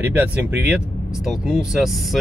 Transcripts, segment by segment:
Ребят, всем привет! Столкнулся с,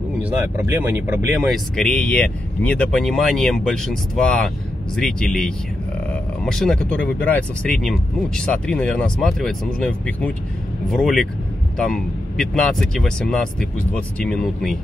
ну, не знаю, проблемой, не проблемой, скорее недопониманием большинства зрителей. Э, машина, которая выбирается в среднем, ну, часа три, наверное, осматривается, нужно ее впихнуть в ролик, там, 15-18, пусть 20-минутный.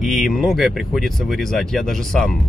И многое приходится вырезать. Я даже сам,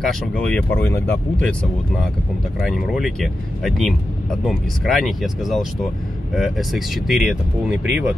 каша в голове порой иногда путается, вот на каком-то крайнем ролике, одним, одном из крайних я сказал, что SX4 это полный привод,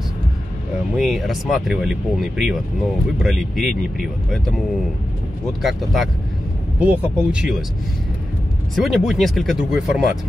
э, мы рассматривали полный привод, но выбрали передний привод. Поэтому вот как-то так плохо получилось. Сегодня будет несколько другой формат.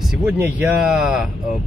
Сегодня я э,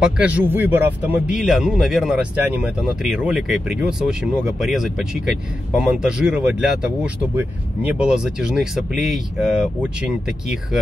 покажу выбор автомобиля. Ну, наверное, растянем это на три ролика. И придется очень много порезать, почикать, помонтажировать для того, чтобы не было затяжных соплей. Э, очень таких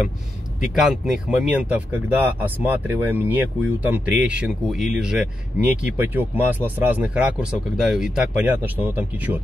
пикантных моментов, когда осматриваем некую там трещинку или же некий потек масла с разных ракурсов, когда и так понятно, что оно там течет.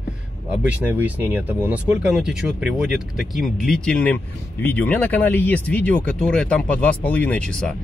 Обычное выяснение того, насколько оно течет, приводит к таким длительным видео. У меня на канале есть видео, которое там по два с половиной часа.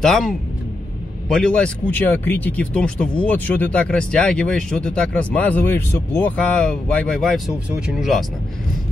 Там полилась куча критики в том, что вот, что ты так растягиваешь, что ты так размазываешь, все плохо, вай-вай-вай, все, все очень ужасно.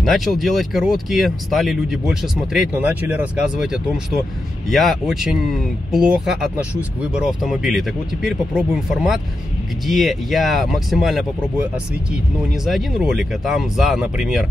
Начал делать короткие, стали люди больше смотреть, но начали рассказывать о том, что я очень плохо отношусь к выбору автомобилей. Так вот теперь попробуем формат, где я максимально попробую осветить, но не за один ролик, а там за, например,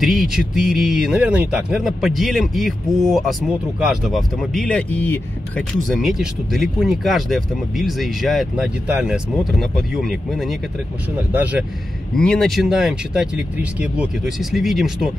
3-4, наверное, не так. Наверное, поделим их по осмотру каждого автомобиля. И хочу заметить, что далеко не каждый автомобиль заезжает на детальный осмотр, на подъемник. Мы на некоторых машинах даже не начинаем читать электрические блоки. То есть, если видим, что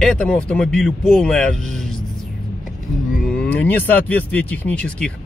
этому автомобилю полное несоответствие технических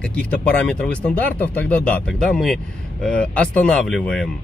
каких-то параметров и стандартов, тогда да, тогда мы э, останавливаем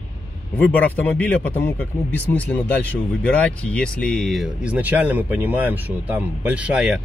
выбор автомобиля, потому как ну, бессмысленно дальше выбирать, если изначально мы понимаем, что там большая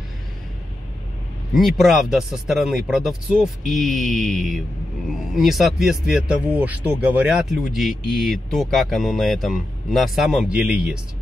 неправда со стороны продавцов и несоответствие того, что говорят люди и то, как оно на этом на самом деле есть.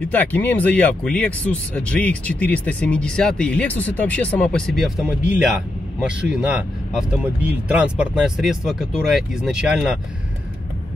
Итак, имеем заявку Lexus GX 470. Lexus это вообще сама по себе автомобиля, машина, автомобиль, транспортное средство, которое изначально,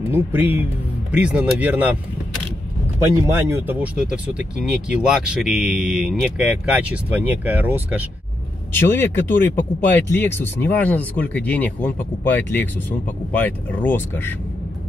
ну, при, признано, наверное, к пониманию того, что это все-таки некий luxury, некое качество, некая роскошь. Человек, который покупает Lexus, неважно за сколько денег, он покупает Lexus, он покупает роскошь.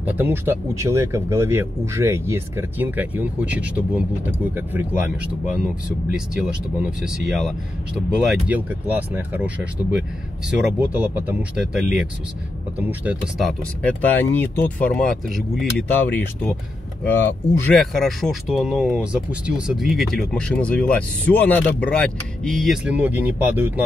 Потому что у человека в голове уже есть картинка, и он хочет, чтобы он был такой, как в рекламе, чтобы оно все блестело, чтобы оно все сияло, чтобы была отделка классная, хорошая, чтобы все работало, потому что это Lexus, потому что это статус. Это не тот формат Жигули или Таврии, что Uh, уже хорошо, что оно запустился двигатель, вот машина завелась, все надо брать, и если ноги не падают на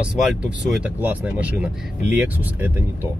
асфальт, то все, это классная машина. Lexus это не то.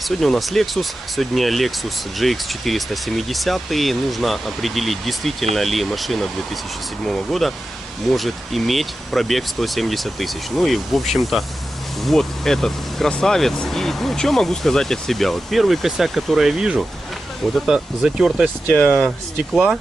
Сегодня у нас Lexus, сегодня Lexus GX 470. Нужно определить, действительно ли машина 2007 года может иметь пробег 170 тысяч. Ну и, в общем-то, вот этот красавец. И, ну, что могу сказать от себя? Вот первый косяк, который я вижу, вот эта затертость э, стекла,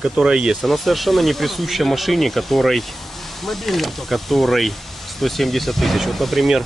которая есть, она совершенно не присуща машине, которой, которой 170 тысяч. Вот, например,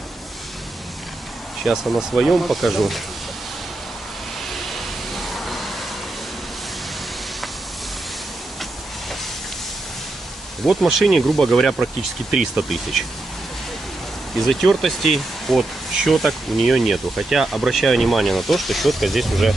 Сейчас я на своем покажу. Вот машине, грубо говоря, практически 300 тысяч. И затертостей от щеток у нее нету. Хотя обращаю внимание на то, что щетка здесь уже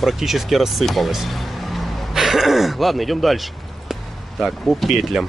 практически рассыпалась. Ладно, идем дальше. Так, по петлям.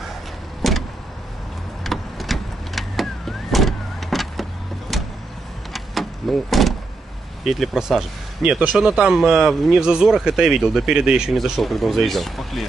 Ну, петли просажен. Нет, то, что она там э, не в зазорах, это я видел. До переда я еще не зашел, когда он заезжал. Шпакле.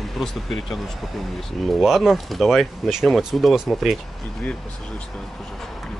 Он просто перетянут шпаклом весь. Ну ладно, давай начнем отсюда смотреть. И дверь пассажирская тоже шпакле.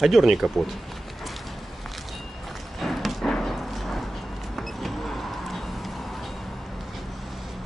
Одерни капот.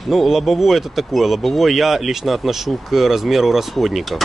Ну, лобовое это такое. Лобовое я лично отношу к размеру расходников.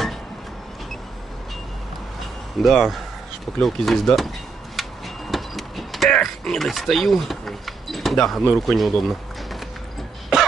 Да, шпаклевки здесь, да. Эх, не достаю. Да, одной рукой неудобно.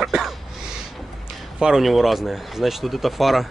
Фары у него разные. Значит, вот эта фара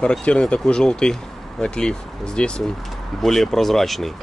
характерный такой желтый отлив. Здесь он более прозрачный.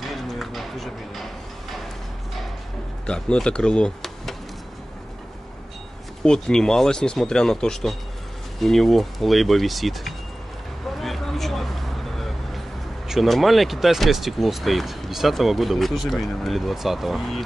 Дверь, наверное, тоже. Так, ну это крыло отнималось, несмотря на то, что у него лейба висит. Что, нормальное китайское стекло стоит. 10 года Это выпуска. Или 20-го. И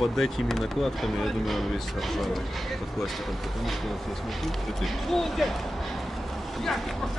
под этими накладками, я думаю, он весь ржавый под пластиком, потому что я смотрю,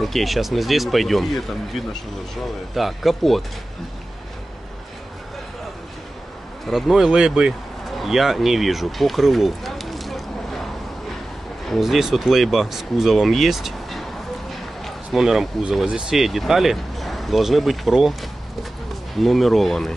Окей, сейчас мы здесь ну, пойдем. плохие, там видно, что оно ржавое. Так, капот. Родной лейбы я не вижу. По крылу. Вот здесь вот лейба с кузовом есть. С номером кузова. Здесь все детали должны быть пронумерованы.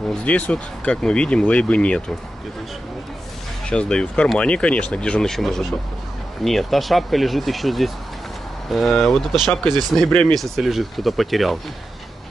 Вот здесь вот, как мы видим, лейбы нету. Сейчас даю. В кармане, конечно. Где же он еще может быть? Нет, та шапка лежит еще здесь. Э, вот эта шапка здесь с ноября месяца лежит, кто-то потерял.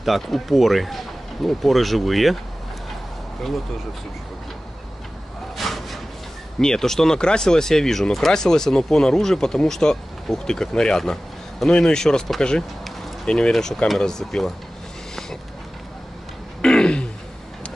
Так, упоры. Ну, упоры живые. Крыло тоже все Нет, то, что оно красилось, я вижу. Но красилось оно по наружу, потому что... Ух ты, как нарядно. А ну и ну еще раз покажи. Я не уверен, что камера зацепила.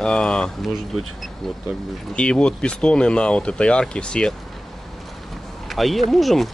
А, Может быть, вот так бы. и вот пистоны на вот этой арке все. А е можем не.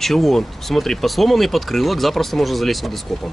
Чего? Смотри, по сломанный подкрылок запросто можно залезть водоскопом.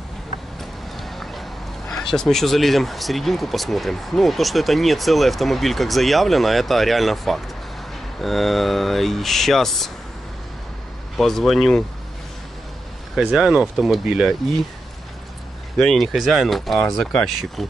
Сейчас мы еще залезем в серединку, посмотрим. Ну, то, что это не целый автомобиль, как заявлено, это реально факт. Э, И сейчас позвоню хозяину автомобиля и... Вернее, не хозяину, а заказчику.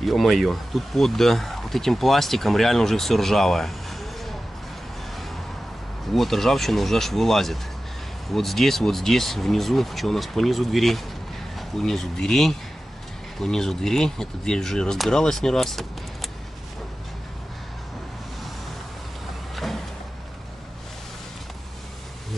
Ё-моё, тут под э, вот этим пластиком реально уже все ржавое. Вот ржавчина уже аж вылазит. Вот здесь, вот здесь, внизу. Что у нас по низу дверей? По низу дверей. По низу дверей. Эта дверь уже разбиралась не раз.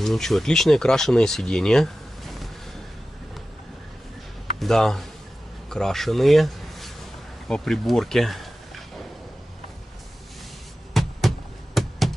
Ну что, отличные крашеные сиденья. Да, крашеные по приборке.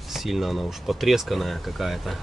Сильно она уж потресканная какая-то.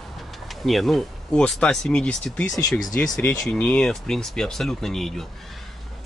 Не, ну о 170 тысячах здесь речи не, в принципе, абсолютно не идет.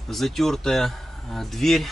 Затертая э, дверь,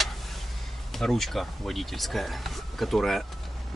ручка водительская, которая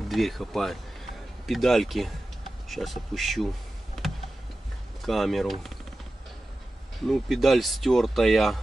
дверь хапает. Педальки, сейчас опущу камеру. Ну, педаль стертая.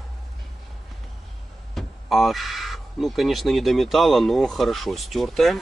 Аж, ну, конечно, не до металла, но хорошо стертая.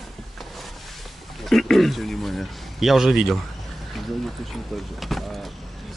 Обратите внимание. Я уже видел. Сзади точно так же.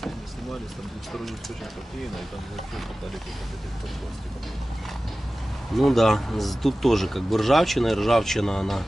Не снимались, там двухсторонний источник поклеено, и там вообще попали пластиком. Ну да, тут тоже как бы ржавчина, ржавчина она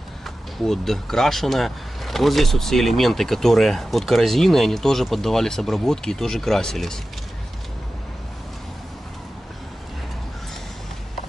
подкрашенная. Вот здесь вот все элементы, которые от коррозийны, они тоже поддавались обработке и тоже красились.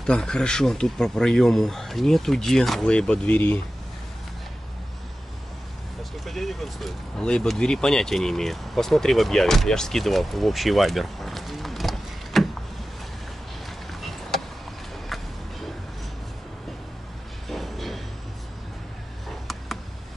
Так, хорошо, тут по проему нету где лейба двери. Сколько денег он стоит? Лейба двери понятия не имею. Посмотри в объяве, я же скидывал в общий вайбер.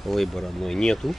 Лейба родной нету.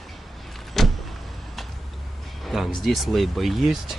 Так, здесь лейба есть.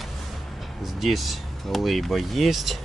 Здесь лейба есть.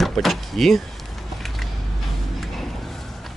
Опачки.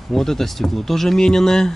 Вот это стекло тоже мененное.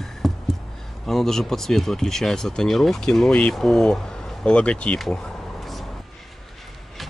Оно даже по цвету отличается от тонировки, но и по логотипу.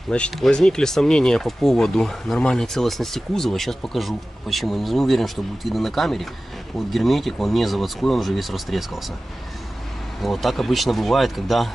Значит, возникли сомнения по поводу нормальной целостности кузова. Сейчас покажу, почему. Не уверен, что будет видно на камере. Вот герметик, он не заводской, он уже весь растрескался. Вот так обычно бывает, когда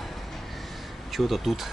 что-то тут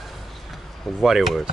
вваривают.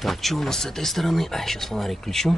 Так, что у нас с этой стороны? А, сейчас фонарик включу.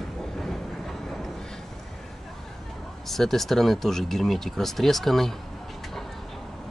С этой стороны тоже герметик растресканный.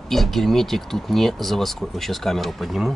И герметик тут не заводской. Вот сейчас камеру подниму.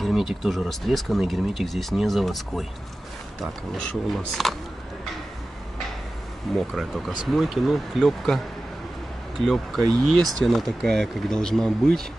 Герметик тоже растресканный, герметик здесь не заводской. Так, а ну что у нас? Мокрая только с мойки, ну клепка. Клепка есть, она такая, как должна быть.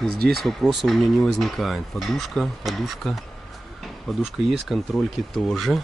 Здесь вопроса у меня не возникает. Подушка, подушка Подушка есть, контрольки тоже.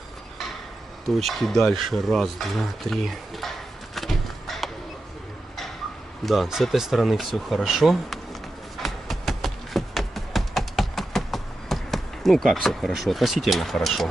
Точки дальше. Раз, два, три. Да, с этой стороны все хорошо. Ну как все хорошо, относительно хорошо.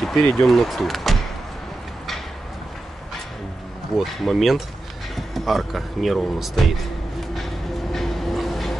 Теперь идем на ту. Вот момент. Арка неровно стоит.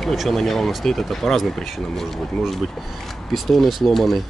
Ну, что она неровно стоит, это по разным причинам может быть. Может быть, пистоны сломаны,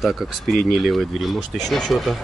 так как с передней левой двери. Может, еще что-то.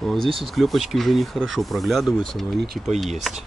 Вот здесь вот клепочки уже нехорошо проглядываются, но они типа есть.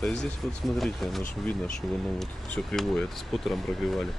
А здесь вот смотрите, оно же видно, что оно вот все кривое. Это споттером прогревали.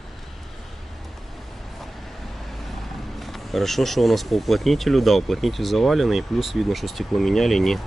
Хорошо, что у нас по уплотнителю, да, уплотнитель заваленный, плюс видно, что стекло меняли не.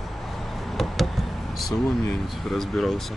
Салон я не разбирался.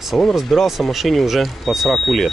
Салон разбирался машине уже под 40 лет.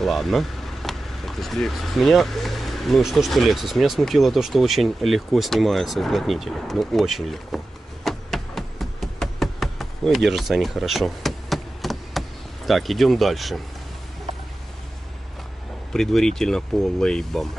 Ладно. Это с Lexus. Меня, ну что что Lexus, меня смутило то, что очень легко снимаются уплотнители. Ну очень легко. Ну и держатся они хорошо. Так, идем дальше. Предварительно по лейбам.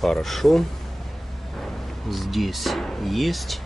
Хорошо. Здесь есть.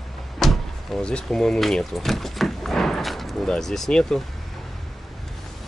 А вот здесь, по-моему, нету. Да, здесь нету.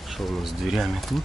Что у нас с дверями тут?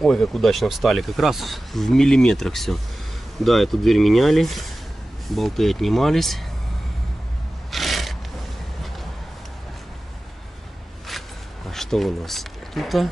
Ой, как удачно встали. Как раз в миллиметрах все. Да, эту дверь меняли. Болты отнимались. А что у нас тут? -то?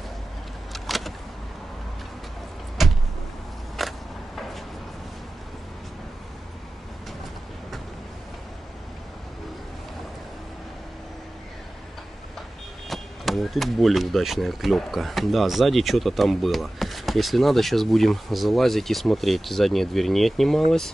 Тут более удачная клепка. Да, сзади что-то там было. Если надо, сейчас будем залазить и смотреть. Задняя дверь не отнималась.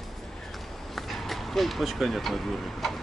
Колпачка нет на дворнике.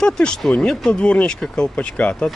Да ты что, нет надворничка колпачка. Та...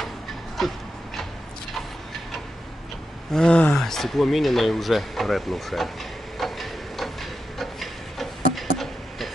А, стекло мененное уже рэпнувшее.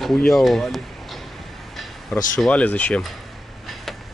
Хуяу. Рихтовали. Расшивали зачем?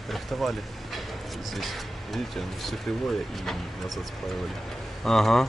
Рихтовали. Видите, оно все кривое и назад спаивали. Ага.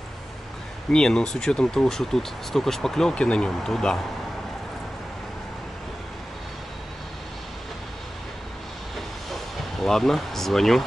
Не, ну с учетом того, что тут столько шпаклевки на нем, то да. Ладно, звоню.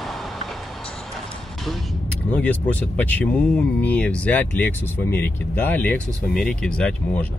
Многие спросят, почему не взять Lexus в Америке? Да, Lexus в Америке взять можно.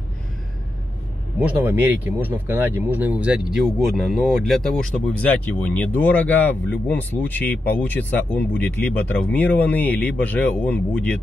Можно в Америке, можно в Канаде, можно его взять где угодно. Но для того, чтобы взять его недорого, в любом случае получится, он будет либо травмированный, либо же он будет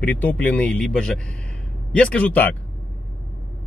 притопленный, либо же... Я скажу так,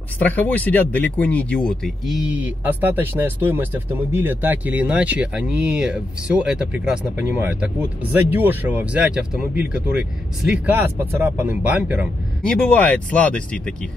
в страховой сидят далеко не идиоты. И остаточная стоимость автомобиля, так или иначе, они все это прекрасно понимают. Так вот, задешево взять автомобиль, который слегка с поцарапанным бампером, не бывает сладостей таких.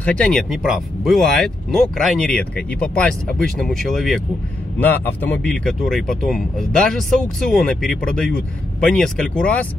Хотя нет, не прав. Бывает, но крайне редко. И попасть обычному человеку на автомобиль, который потом даже с аукциона перепродают по нескольку раз,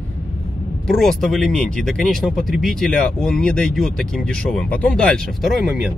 просто в элементе. И до конечного потребителя он не дойдет таким дешевым. Потом дальше, второй момент.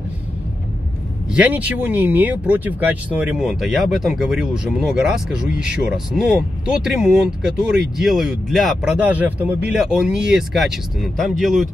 Я ничего не имею против качественного ремонта. Я об этом говорил уже много раз, скажу еще раз. Но тот ремонт, который делают для продажи автомобиля, он не есть качественным. Там делают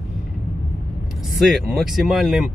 с максимальным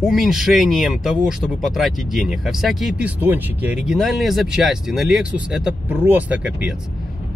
уменьшением того, чтобы потратить денег. А всякие пистончики, оригинальные запчасти на Lexus это просто капец.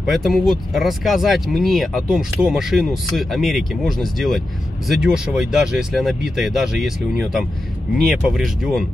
Поэтому вот рассказать мне о том, что машину с Америки можно сделать задешево, и даже если она битая, даже если у нее там не поврежден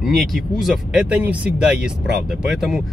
некий кузов, это не всегда есть правда. Поэтому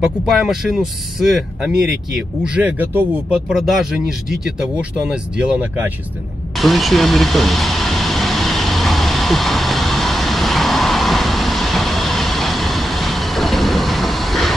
покупая машину с Америки, уже готовую под продажу, не ждите того, что она сделана качественно. Он еще и американец.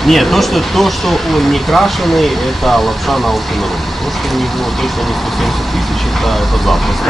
Нет, то что, то, что он не крашеный, это лапша на уши народу. То, что у него точно не 170 тысяч, это, это запросто.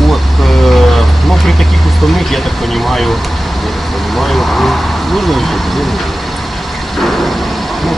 Вот, э, но при таких уставных, я так понимаю, я так понимаю, ну, нужно еще, не нужно.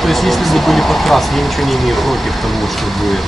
То есть, если бы были подкрас, я ничего не имею против того, чтобы э,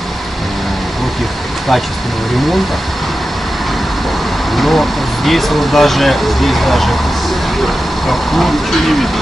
против качественного ремонта. Но здесь вот даже, здесь даже Капот Ничего не видно.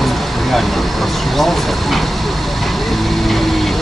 он реально расшивался. И...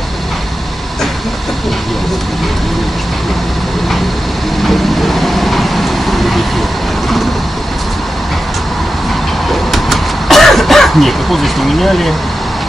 Нет, капот здесь не меняли.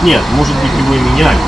Нет, может быть его и меняли.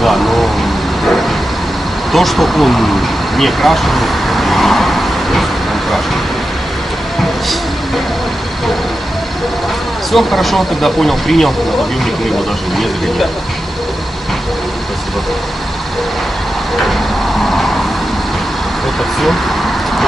Да, но то, что он не крашеный, он крашеный. Все хорошо, тогда понял, принял. На подъемник мы его даже не загоняли. Спасибо. Это все.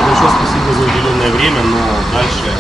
Большое спасибо за уделенное время, но дальше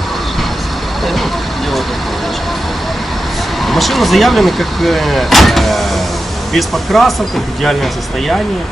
Машина заявлена как э, э, без подкрасок, как идеальное состояние.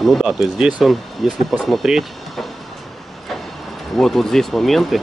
Ну да, то есть здесь он, если посмотреть, вот, вот здесь моменты,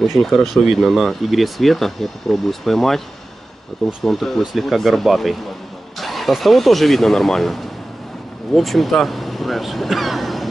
очень хорошо видно на игре света, я попробую споймать, о том, что он такой слегка горбатый. А с того тоже видно нормально. В общем-то,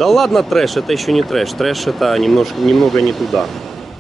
да ладно трэш, это еще не трэш. Трэш это немножко, немного не туда.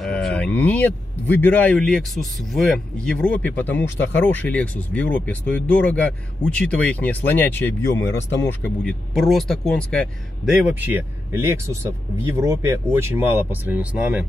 Э, не выбираю Lexus в Европе, потому что хороший Lexus в Европе стоит дорого. Учитывая их слонячие объемы, растаможка будет просто конская. Да и вообще, Lexus в Европе очень мало по сравнению с нами.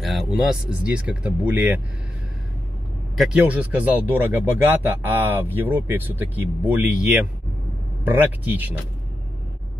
Э, у нас здесь как-то более как я уже сказал, дорого-богато, а в Европе все-таки более практично.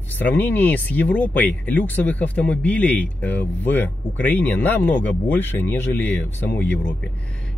В сравнении с Европой люксовых автомобилей э, в Украине намного больше, нежели в самой Европе.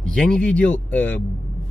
Я не видел, э,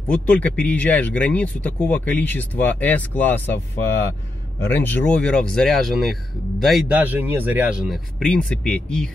вот только переезжаешь границу, такого количества S-классов, рейндж-роверов заряженных, да и даже не заряженных. В принципе, их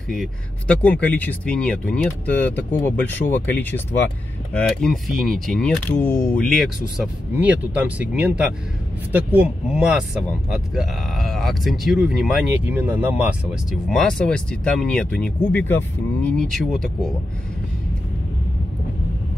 в таком количестве нету. Нет э, такого большого количества Infiniti, нету Lexus, нету там сегмента в таком массовом, а, акцентирую внимание именно на массовости. В массовости там нету ни кубиков, ни ничего такого.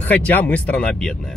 Хотя мы страна бедная.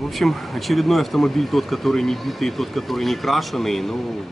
В общем, очередной автомобиль, тот, который не битый, тот, который не крашеный. Ну,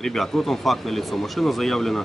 ребят, вот он факт на лицо. Машина заявлена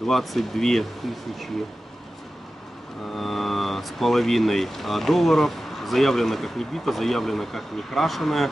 22 тысячи э, с половиной а, долларов. Заявлена как не бита, заявлена как не крашеная.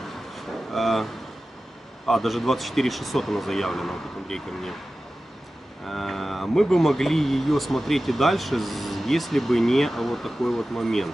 А, а, даже 24 600 она заявлена, вот Андрей ко мне. А, мы бы могли ее смотреть и дальше, если бы не вот такой вот момент.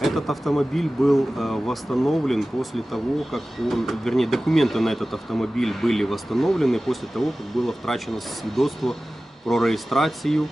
Этот автомобиль был а, восстановлен после того, как он, вернее, документы на этот автомобиль были восстановлены после того, как было втрачено свидетельство про регистрацию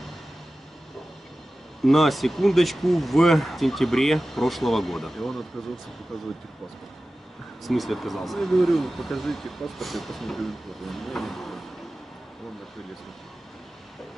на секундочку в сентябре прошлого года. И он отказался показывать техпаспорт. В смысле отказался? Ну, я говорю, покажите паспорт, я посмотрю.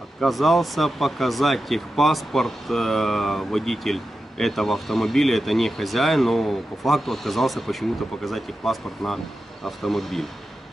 Отказался показать техпаспорт э, водитель этого автомобиля, это не хозяин, но по факту отказался почему-то показать техпаспорт на автомобиль.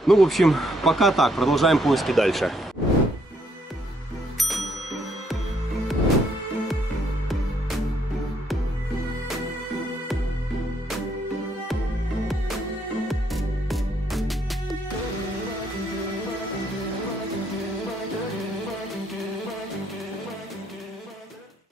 Ну, в общем, пока так, продолжаем поиски дальше.